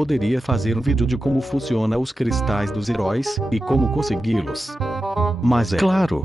poderia fazer um vídeo de como funciona os cristais dos heróis e como consegui-los. Mas é claro,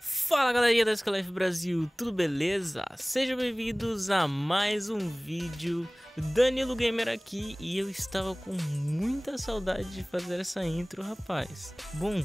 Fala galerinha da Escalef Brasil, tudo beleza? Sejam bem-vindos a mais um vídeo Danilo Gamer aqui e eu estava com muita saudade de fazer essa intro, rapaz. Bom,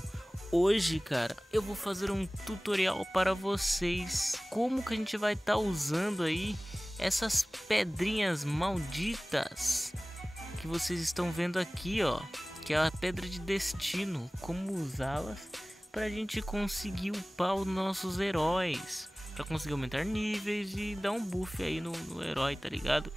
hoje, cara, eu vou fazer um tutorial para vocês como que a gente vai estar tá usando aí essas pedrinhas malditas que vocês estão vendo aqui, ó, que é a pedra de destino, como usá-las para a gente conseguir upar os nossos heróis, para conseguir aumentar níveis e dar um buff aí no, no herói, tá ligado?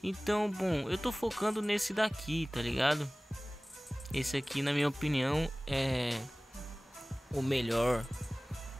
Então, bom, eu tô focando nesse daqui, tá ligado? Esse aqui, na minha opinião, é o melhor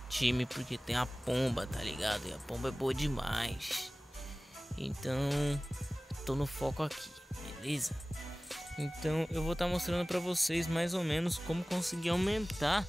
time porque tem a pomba, tá ligado? E a pomba é boa demais. Então, tô no foco aqui, beleza? Então, eu vou estar tá mostrando para vocês mais ou menos como conseguir aumentar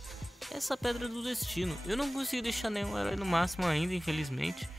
essa pedra do destino. Eu não consegui deixar nenhum herói no máximo ainda, infelizmente.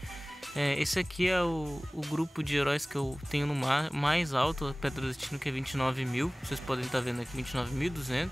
É, esse aqui é o, o, grupo de heróis que eu tenho no mar, mais alto, a Pedra do Destino, que é 29 mil. Vocês podem estar tá vendo aqui 29.200.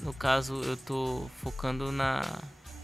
No caso, eu tô focando na,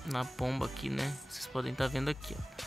na pomba aqui, né? Vocês podem estar tá vendo aqui, ó.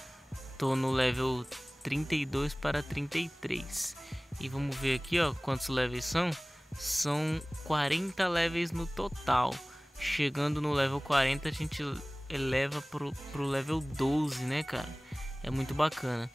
Tô no level 32 para 33. E vamos ver aqui, ó, quantos levels são. São 40 levels no total. Chegando no level 40, a gente eleva pro, pro level 12, né, cara? É muito bacana.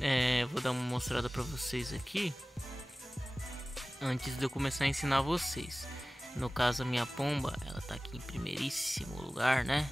É, vou dar uma mostrada para vocês aqui. Antes de eu começar a ensinar vocês. No caso, a minha pomba, ela tá aqui em primeiríssimo lugar, né?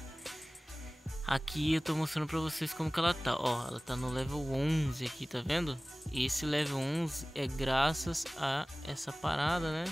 Aqui eu tô mostrando pra vocês como que ela tá. Ó, ela tá no level 11 aqui, tá vendo? Esse level 11 é graças a essa parada, né?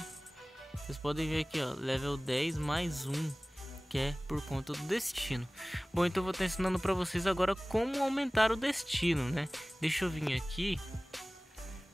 Vocês podem ver aqui, ó, level 10 mais 1 que é por conta do destino. Bom, então eu vou estar ensinando para vocês agora como aumentar o destino, né? Deixa eu vir aqui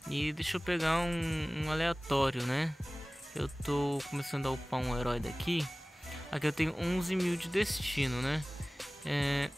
e deixa eu pegar um, um aleatório, né? Eu tô começando a upar um herói daqui. Aqui eu tenho 11 mil de destino, né? É,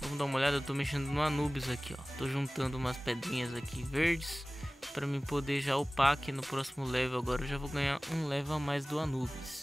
vamos dar uma olhada, eu tô mexendo no Anubis aqui, ó. Tô juntando umas pedrinhas aqui verdes para mim poder já upar aqui no próximo level. Agora eu já vou ganhar um level a mais do Anubis.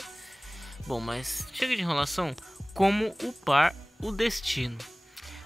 Bom, mas chega de enrolação. Como upar o destino?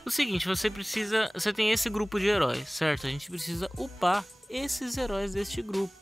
O seguinte, você precisa, você tem esse grupo de heróis, certo? A gente precisa upar esses heróis deste grupo.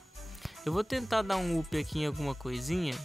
Eu vou tentar dar um up aqui em alguma coisinha,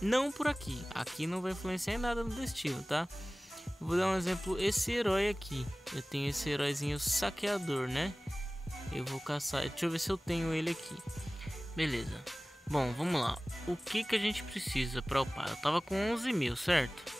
não por aqui. Aqui não vai influenciar em nada no destino, tá? Vou dar um exemplo, esse herói aqui. Eu tenho esse heróizinho saqueador, né? Eu vou caçar, deixa eu ver se eu tenho ele aqui. Beleza. Bom, vamos lá. O que que a gente precisa para upar? Eu tava com 11 mil, certo?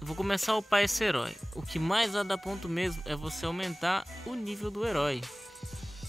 Eu vou começar a upar esse herói. O que mais vai dar ponto mesmo é você aumentar o nível do herói.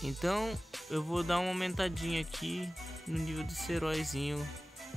Então, eu vou dar uma aumentadinha aqui no nível desse heróizinho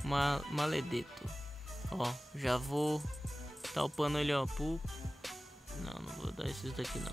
ma maledeto. Ó, já vou tá upando ele, ó, pro... Não, não vou dar esses daqui não.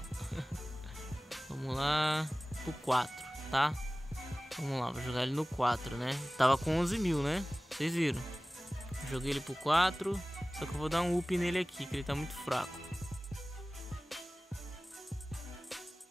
Vamos lá, pro 4, tá? Vamos lá, vou jogar ele no 4, né? Tava com 11 mil, né? Vocês viram. Joguei ele pro 4. Só que eu vou dar um up nele aqui, que ele tá muito fraco.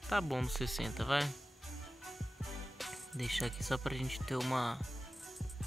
Tá bom no 60, vai. Deixar aqui só pra gente ter uma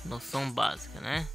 noção básica, né?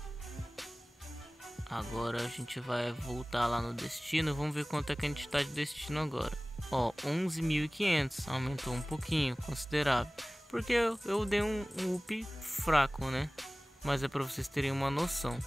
Agora a gente vai voltar lá no destino. Vamos ver quanto é que a gente tá de destino agora. Ó, 11.500. Aumentou um pouquinho, considerável. Porque eu, eu dei um, um up fraco, né? Mas é para vocês terem uma noção.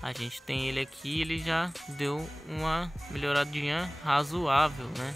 A gente tem ele aqui, ele já deu uma melhoradinha razoável, né?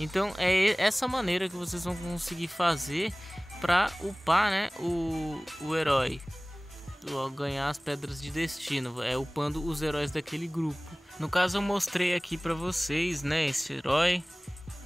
Então é essa maneira que vocês vão conseguir fazer para upar, né, o, o herói. Ganhar as pedras de destino, é upando os heróis daquele grupo. No caso eu mostrei aqui para vocês, né, esse herói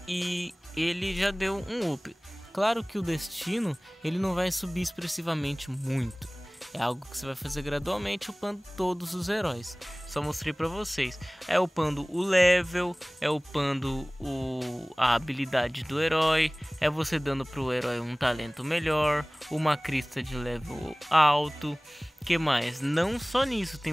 e ele já deu um up. Claro que o destino ele não vai subir expressivamente muito. É algo que você vai fazer gradualmente upando todos os heróis. Só mostrei para vocês. É upando o level, é upando o, a habilidade do herói, é você dando pro herói um talento melhor, uma crista de level alto. Que mais? Não só nisso, tem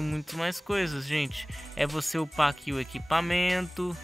muito mais coisas, gente. É você upar aqui o equipamento.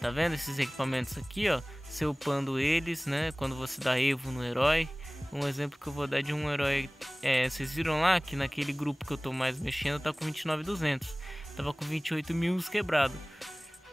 Tá vendo esses equipamentos aqui, ó? Você upando eles, né? Quando você dá evo no herói, Um exemplo que eu vou dar de um herói. É, vocês viram lá que naquele grupo que eu tô mais mexendo tá com 29,200. Tava com 28 mil quebrado.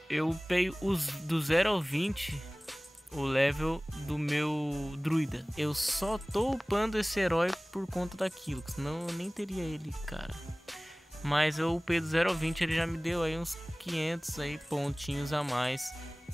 Eu upei os do 0 ao 20 o level do meu druida. Eu só tô upando esse herói por conta daquilo, senão eu nem teria ele, cara. Mas eu upei do 0 ao 20, ele já me deu aí uns 500 aí pontinhos a mais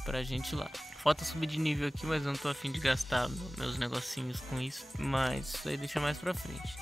pra gente lá. Falta subir de nível aqui, mas eu não tô afim de gastar meus negocinhos com isso. Mas isso aí deixa mais pra frente.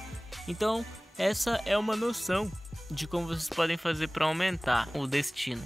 Então, essa é uma noção de como vocês podem fazer para aumentar o destino.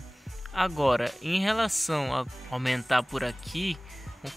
Agora, em relação a aumentar por aqui,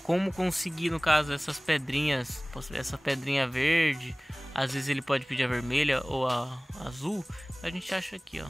como conseguir, no caso, essas pedrinhas, essa pedrinha verde, às vezes ele pode pedir a vermelha ou a azul, a gente acha aqui, ó.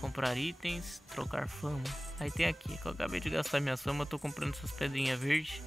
Comprar itens, trocar fama. Aí tem aqui, que eu acabei de gastar minha fama, tô comprando essas pedrinhas verdes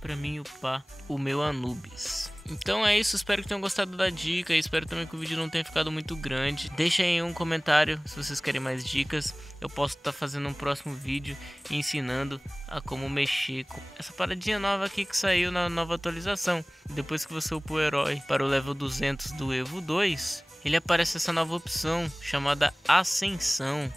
para mim upar o meu Anubis. Então é isso, espero que tenham gostado da dica, espero também que o vídeo não tenha ficado muito grande. Deixa aí um comentário se vocês querem mais dicas. Eu posso estar tá fazendo um próximo vídeo ensinando a como mexer com essa paradinha nova aqui que saiu na nova atualização. Depois que você upou o herói para o level 200 do Evo 2, ele aparece essa nova opção chamada Ascensão,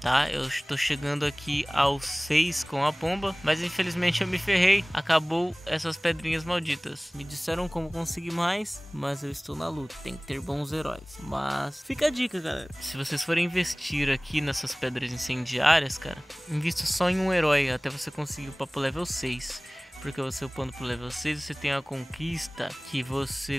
tá? Eu estou chegando aqui ao 6 com a pomba, mas infelizmente eu me ferrei. Acabou essas pedrinhas malditas. Me disseram como conseguir mais, mas eu estou na luta. Tem que ter bons heróis. Mas fica a dica, galera. Se vocês forem investir aqui nessas pedras incendiárias, cara, invista só em um herói até você conseguir o papo level 6 porque você upando pro level 6 você tem a conquista que você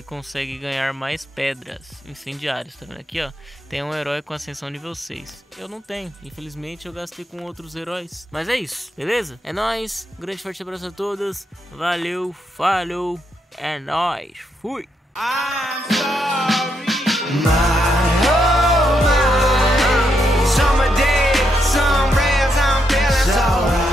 consegue ganhar mais pedras incendiárias, tá vendo aqui ó? Tem um herói com ascensão nível 6. Eu não tenho, infelizmente eu gastei com outros heróis. Mas é isso, beleza? É nóis, grande forte abraço a todos, valeu, falou, é nóis, fui!